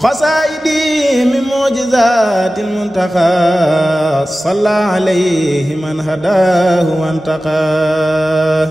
قصائدي من معجزات المنتقى صلى عليه من هداه وانتقى.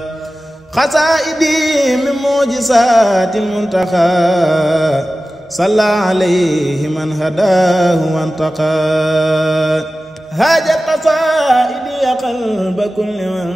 قصائدي من معجزات المنتقى صلى عليه من هداه وانتقى. هاجت قصائدي قلب كل من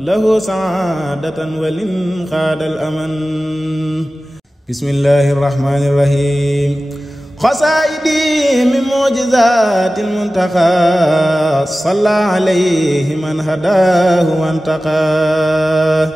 له سعادة ولن خاد الأمن. بسم الله الرحمن الرحيم قصائدي من معجزات المنتقى صلى عليه من هداه وانتقى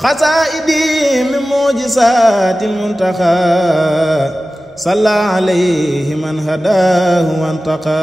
قصائدي من معجزات المنتقى صلى عليه من هداه وانتقى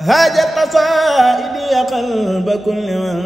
هاجت قصائدي قلب كل من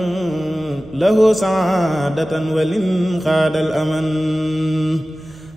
له سعادة ولن خاد الأمن.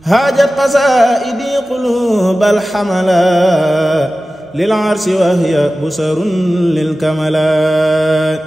هاجت قصائدي قلوب الحملا للعرش وهي بسر للكملات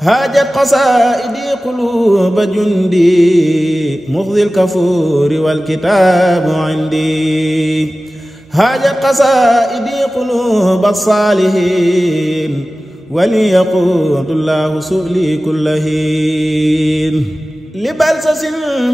هاجت قصائدي قلوب جندي مخذي الكفور والكتاب عندي. هاجت قصائدي قلوب الصالحين وليقود الله سؤلي كل حين. لبلسس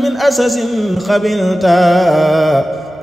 من أسس خبلتا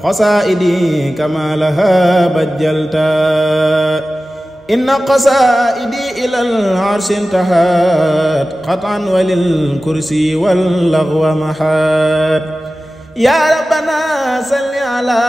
قصائدي كما لها بجلتا. إن قصائدي إلى العرش انتهت قطعا وللكرسي واللغو محات. يا ربنا صل على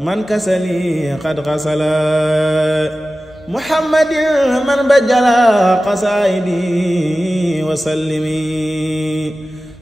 من كسلي قد غسلا محمد من بجل قصائدي وسلمي.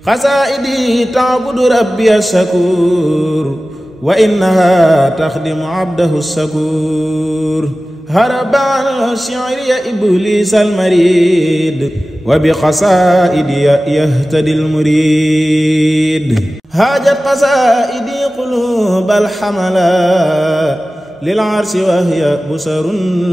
قصائدي تعبد ربي الشكور وإنها تخدم عبده الشكور. هرب عن الشعر يا إبليس المريد وبقصائدي يهتدي المريد. هاجت قصائدي قلوب الحملات للعرش وهي بسر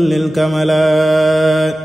للكملات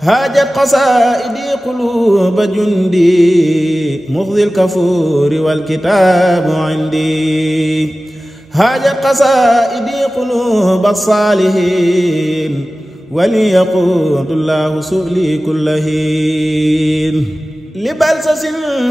هاجت قصائدي قلوب جندي مخذي الكفور والكتاب عندي. هاجت قصائدي قلوب الصالحين وليقود الله سؤلي كل حين. لبلسس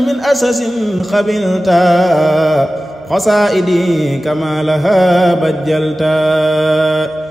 من أسس خبلتا قصائدي كما لها بجلتا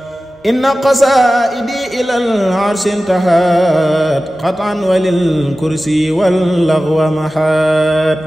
إن قصائدي إلى العرش انتهت. قطعا وللكرسي واللغو محات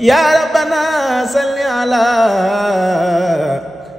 يا ربنا صل على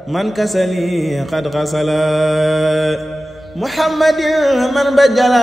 من كسلي قد غسلا محمد من بجل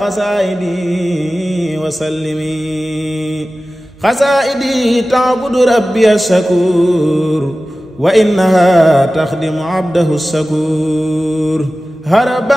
قصائدي وسلمي. قصائدي تعبد ربي الشكور وإنها تخدم عبده الشكور. هرب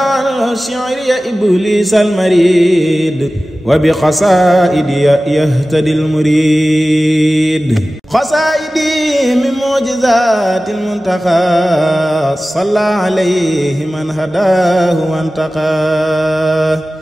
الشعر يا إبليس المريد وبقصائدي يهتدي المريد. قصائدي من معجزات المنتقى صلى عليه من هداه وانتقى.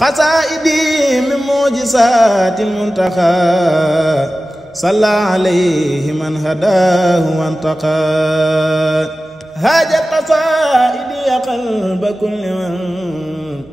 قصائدي من معجزات المنتقى صلى عليه من هداه وانتقى. هاجت قصائدي قلب كل من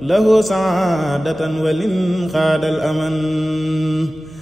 له سعادة ولن خاد الأمن.